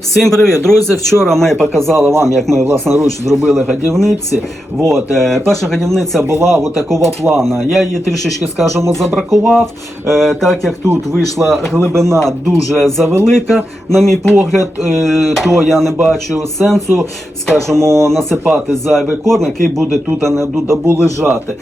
Всім привіт, друзі! Вчора ми показали вам, як ми власноруч зробили годівниці. От, е, перша годівниця була от такого плану. Я її трішечки, скажімо, забракував, е, так як тут вийшла глибина дуже завелика, на мій погляд, е, то я не бачу сенсу, скажімо, насипати зайвий корм, який буде тут, а не дудабу лежати.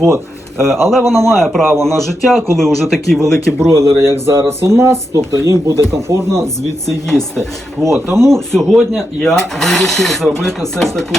От. Але вона має право на життя, коли вже такі великі бройлери, як зараз у нас, тобто їм буде комфортно звідси їсти. От, тому сьогодні я вирішив зробити все ж таку,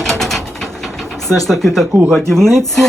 все ж таки таку годівницю.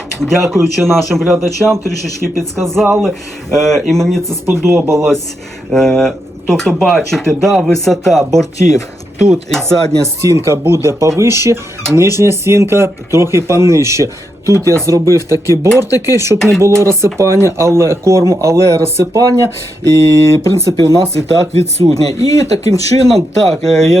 Дякуючи нашим глядачам, трішечки підсказали, е, і мені це сподобалось. Е, тобто, бачите, да, висота бортів. Тут задня стінка буде повище, нижня стінка трохи понижче. Тут я зробив такі бортики, щоб не було розсипання, але корму, але розсипання, і в принципі у нас і так відсутнє. І таким чином, так е, я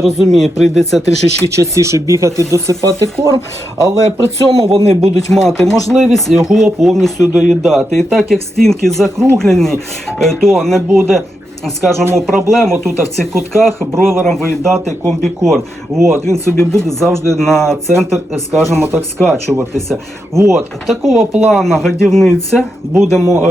розумію, прийдеться трішечки частіше бігати, досипати корм, але при цьому вони будуть мати можливість його повністю доїдати. І так як стінки закруглені, е, то не буде. Скажімо, проблему тут в цих кутках бройлерам виїдати комбікорм. От, він собі буде завжди на центр, скажімо так, скачуватися. От, такого плану годівниця. Будемо,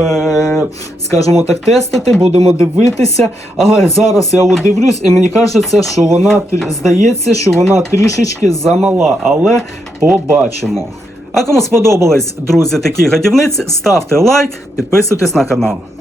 е, скажімо так, тестити, будемо дивитися. Але зараз я от дивлюсь, і мені кажеться, що вона здається, що вона трішечки замала, але побачимо. А кому сподобались, друзі, такі годівниці, ставте лайк, підписуйтесь на канал.